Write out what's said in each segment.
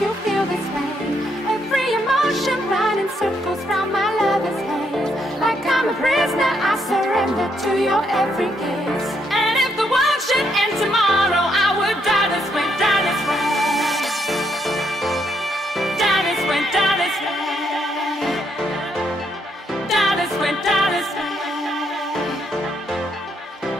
you feel this way. Every emotion running circles round my lover's head. Like I'm a prisoner, I surrender to your every gaze. And if the world should end tomorrow, I would die this way, die this way. Die this way, die this way. Die this way, die this way.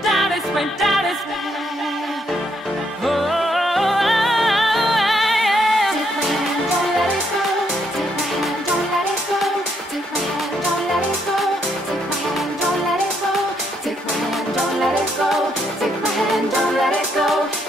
Die this way, die this way.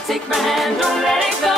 Take my hand, don't let it go.